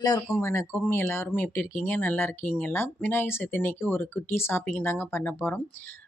எல்லோருக்கும் வணக்கம். எல்லாரும் எப்படி இருக்கீங்க? நல்லா இருக்கீங்களா? விநாயகர் சதுர்த்தி ஒரு குட்டி ஷாப்பிங் தாங்க பண்ண போகிறோம்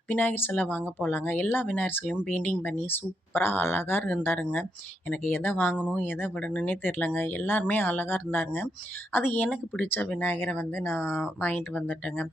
விநாயகர் சிலை வாங்க போகலாங்க எல்லா விநாயகர் சிலையும் பெயிண்டிங் பண்ணி சூப்பராக அழகாக இருந்தாருங்க. எனக்கு எதை வாங்கணும் எதை விடணுன்னே தெரிலங்க எல்லாருமே அழகாக இருந்தாருங்க. அது எனக்கு பிடிச்ச விநாயகரை வந்து நான் வாங்கிட்டு வந்துட்டேங்க.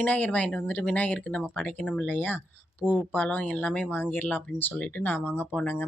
விநாயகர் வாங்கிட்டு வந்துட்டு விநாயகருக்கு நம்ம படைக்கணும் இல்லையா? பூ பழம் எல்லாமே வாங்கிடலாம் அப்படின்னு சொல்லிட்டு நான் வாங்க போனேங்க.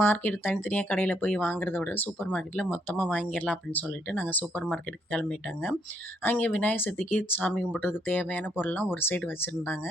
மார்க்கெட் தனித்தனியாக கடையில் போய் வாங்குறத விட சூப்பர் மார்க்கெட்டில் மொத்தமாக வாங்கிடலாம் அப்படின்னு சொல்லிட்டு நாங்கள் சூப்பர் மார்க்கெட்டுக்கு கிளம்பிட்டோங்க. அங்கே விநாயகர் சதுர்த்திக்கு சாமி கும்பிட்றதுக்கு தேவையான பொருள்லாம் ஒரு சைடு வச்சுருந்தாங்க.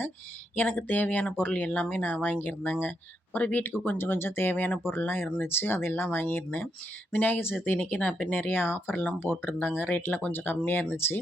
எனக்கு தேவையான பொருள் எல்லாமே நான் வாங்கியிருந்தேங்க. அப்புறம் வீட்டுக்கு கொஞ்சம் கொஞ்சம் தேவையான பொருள்லாம் இருந்துச்சு அதெல்லாம் வாங்கியிருந்தேன். விநாயகர் சதுர்த்தி இன்றைக்கி நான் இப்போ நிறைய ஆஃபர்லாம் போட்டிருந்தாங்க. ரேட்லாம் கொஞ்சம் கம்மியாக இருந்துச்சு.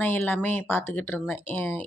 நான் எல்லாமே பார்த்துக்கிட்டு இருந்தேன்.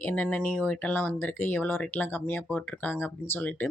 என்னென்ன நியூ ஐட்டம்லாம் வந்திருக்கு எவ்வளோ ரேட்லாம் கம்மியாக போட்டிருக்காங்க அப்படின்னு சொல்லிட்டு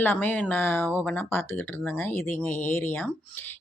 எல்லாமே நான் ஒவ்வொன்றா பார்த்துக்கிட்டு இருந்தேங்க. இது எங்கள் ஏரியா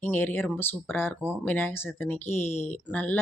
எங்கள் ஏரியா ரொம்ப சூப்பராக இருக்கும். விநாயகர் சதுர்த்தி அன்னைக்கு நல்ல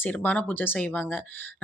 சிறப்பான பூஜை செய்வாங்க.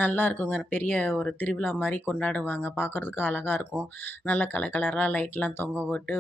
நல்லா இருக்குங்க. பெரிய ஒரு திருவிழா மாதிரி கொண்டாடுவாங்க. பார்க்குறதுக்கு அழகாக இருக்கும். நல்லா கலர் கலராக லைட்லாம் தொங்க போட்டு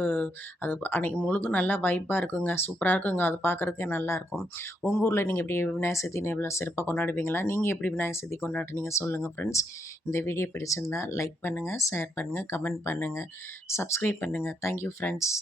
அது அன்றைக்கி முழுதும் நல்லா வைப்பாக இருக்குங்க. சூப்பராக இருக்குங்க. அது பார்க்குறதுக்கே நல்லாயிருக்கும் உங்கள் ஊரில் நீங்கள் எப்படி விநாயகர் சதுர்த்தி எவ்வளோ சிறப்பாக கொண்டாடுவீங்களா? நீங்கள் எப்படி விநாயகர் சதுர்த்தி கொண்டாடுறீங்க? சொல்லுங்கள் ஃப்ரெண்ட்ஸ் இந்த வீடியோ பிடிச்சிருந்தா லைக் பண்ணுங்கள் ஷேர் பண்ணுங்கள் கமெண்ட் பண்ணுங்கள் சப்ஸ்கிரைப் பண்ணுங்கள் தேங்க்யூ ஃப்ரெண்ட்ஸ்